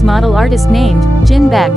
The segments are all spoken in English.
Chinese model artist named Jin Baek.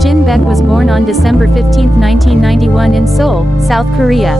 Jin Baek was born on December 15, 1991 in Seoul, South Korea.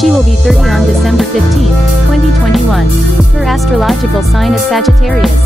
She will be 30 on December 15, 2021. Her astrological sign is Sagittarius.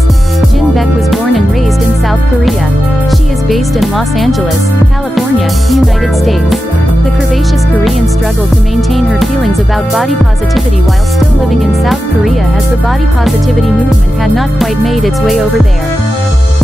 Jin Baek was born and raised in South Korea. She is based in Los Angeles, California, United States. The curvaceous Korean struggled to maintain feelings about body positivity while still living in South Korea as the body positivity movement had not quite made its way over there.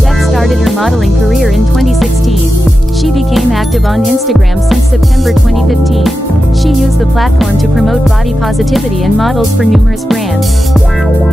Baek started her modeling career in 2016. She became active on Instagram since September 2015. She used the platform to promote body positivity and models for numerous brands.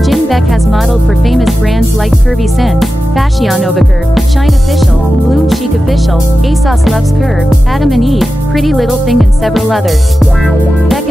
Jin Baek has modeled for famous brands like Curvy Sense, Fashion Nova Curve, Shine Official, BloomChic Official, ASOS Loves Curve, Adam and Eve, Pretty Little Thing and several others.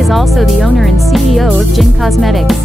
Is also the owner and CEO of Jin Cosmetics.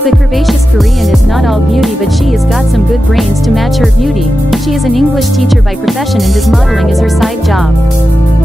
The curvaceous Korean is not all beauty but she has got some good brains to match her beauty. She is an English teacher by profession and does modeling as her side job.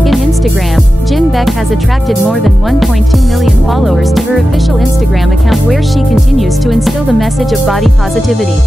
In Instagram, Jin Baek has attracted more than 1.2 million followers to her official Instagram account where she continues to instill the message of body positivity.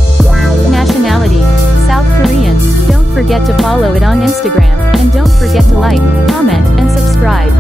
Nationality, South Korean. Don't forget to follow it on Instagram, and don't forget to like, comment, and subscribe.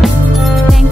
Thank.